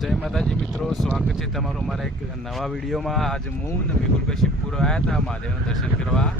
જય માતાજી મિત્રો સ્વાગત છે તમારું મારા એક નવા વિડીયોમાં. આજ હું ને મેહુલભાઈ શિવપુર આવ્યા હતા મહાદેવના દર્શન કરવા.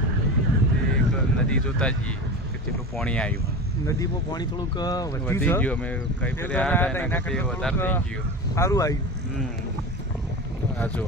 એક નદી જોતા જઈએ કે કેટલું પાણી આવ્યું. નદીમાં પાણી થોડુંક વધી ગયું અમે કઈ ફેરે આવ્યા વધારે થઈ ગયું. સારું આવ્યું. આ જો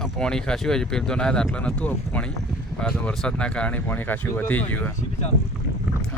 આ પાણી ખાસું હોય છે પેલું તો ના આટલા નહોતું પાણી. આ તો વરસાદના કારણે પાણી ખાસું વધી ગયું.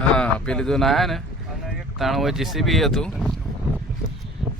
હા પેલું તો ના ને. તાણ જીસીબી હતું.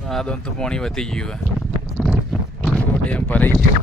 આ દોન તો પાણી વધી ગયું હે. ડેમ ભરાઈ ગયો.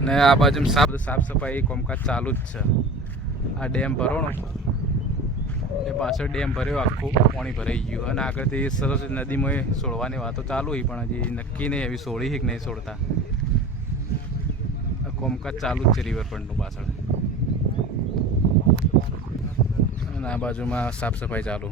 ને આ બાજુ સાફ સાફ સફાઈ કામકાજ ચાલુ જ છે. આ ડેમ ભરો એ પાછળ ડેમ ભર્યો, આખું પાણી ભરાઈ ગયું. અને આગળથી સરસ નદીમાં છોડવાની વાતો ચાલુ હોય, પણ હજી નક્કી નહીં એવી છોડી કે નહીં છોડતા કોમકાજ ચાલુ જ છે રિવરફ્રન્ટનું પાછળ. અને આ બાજુમાં સાફ સફાઈ ચાલુ.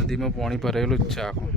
નદીમાં પાણી ભરેલું જ છે આખું.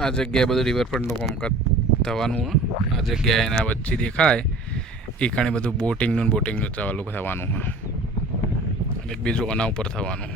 આ જગ્યાએ બધું રિવરફ્રન્ટનું કામકાજ થવાનું આ જગ્યાએ એના વચ્ચે દેખાય. એ કારણે બધું બોટિંગનું બોટિંગનું ચાલુ થવાનું હે. અને બીજું આના ઉપર થવાનું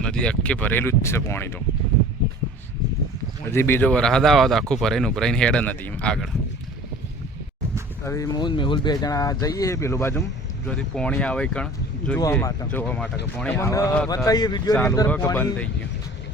નદી આખી ભરેલું જ છે પાણી તો. હજી બીજો વરસાદ આવે તો આખું ભરાઈને ઉભરાઈને હેડે નદી આગળ. હવે હું મેહુલ બે જણા જઈએ પેલું બાજુ જોથી પોણી આવે કણ. જોવા માટે. જોવા માટે કે પોણી આવે. બતાવીએ વિડીયોની ચાલુ અંદર બંધ થઈ ગયું.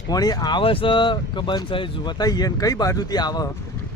પોણી આવે છે કે બંધ છે બતાવીએ. ને કઈ બાજુથી આવે?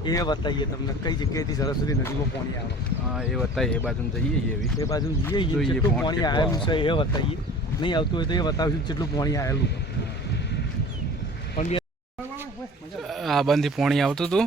એ બતાવીએ તમને. કઈ જગ્યાએથી સરસ્વતી નદીમાં પાણી આવે. હા એ બતાવીએ. એ બાજુ જઈએ એવી એ બાજુ જઈએ જોઈએ જેટલું પાણી આવેલું છે એ બતાવીએ. નહીં આવતું હોય તો એ બતાવીશું કેટલું પાણી આવેલું પણ આ બંધી પાણી આવતું હતું.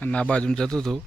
અને આ બાજુ જતું હતું.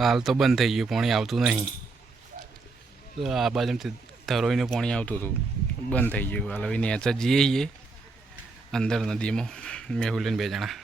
હાલ તો બંધ થઈ ગયું, પાણી આવતું નહીં. તો આ બાજુથી ધરોઈનું પાણી આવતું હતું, બંધ થઈ ગયું. હાલ હવે નેચા જઈએ અંદર નદીમાં, મેહુલીને બે જણા.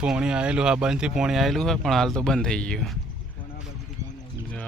પાણી આવેલું આ બાજુથી પાણી આવેલું હોય, પણ હાલ તો બંધ થઈ ગયું.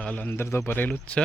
હાલ અંદર તો ભરેલું જ છે.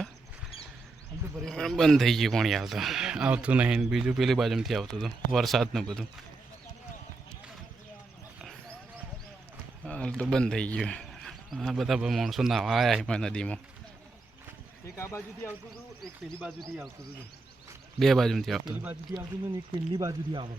બંધ થઈ ગયું પાણી હાલ તો. આવતું નહીં, બીજું પેલી બાજુમાંથી આવતું હતું, વરસાદનું બધું. હાલ તો બંધ થઈ ગયું. આ બધા માણસો નાવા આવ્યા એમાં નદીમાં. એક આ બાજુથી આવતું હતું એક પેલી બાજુથી આવતું હતું. બે બાજુથી આવતું પેલી બાજુથી આવતું હતું ને એક પેલી બાજુથી આવે.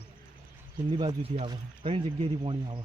પેલી બાજુથી આવે. ત્રણ જગ્યાએથી પાણી આવે.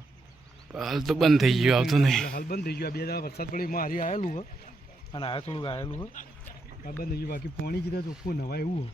હાલ તો બંધ થઈ ગયું આવતું નહીં. હાલ બંધ થઈ ગયું. આ બે દાડા વરસાદ પડી મારી આવેલું હોય અને આ થોડુંક આવેલું હોય આ બંધ થઈ ગયું. બાકી પાણી કીધા ચોખ્ખું નવાય એવું હોય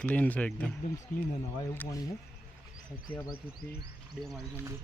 ક્લીન છે એકદમ. એકદમ ક્લીન નવાય એવું પાણી છે પછી આ બાજુથી બે મારી મને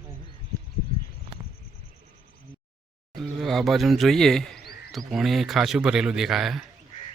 આ બાજુ જોઈએ તો પાણી ખાસું ભરેલું દેખાય.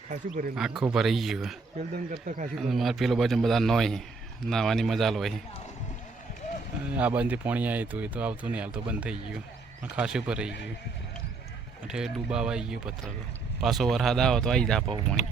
ખાસું ભરેલું આખું ભરાઈ ગયું તેલદમ કરતાં ખાસું મારે પેલો બાજુ બધા નોય નાવાની મજા લો આ બાજુથી પાણી આવ્યું એ તો આવતું નહીં હાલ બંધ થઈ ગયું. પણ ખાસું ભરાઈ ગયું. એટલે આવી ગયું પથ્થર તો. પાછો વરસાદ આવે તો આવી જા પાવું પાણી.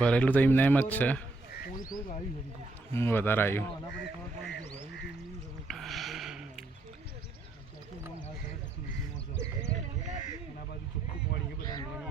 ભરેલું તો એમની એમ જ છે? વધારે આવ્યું.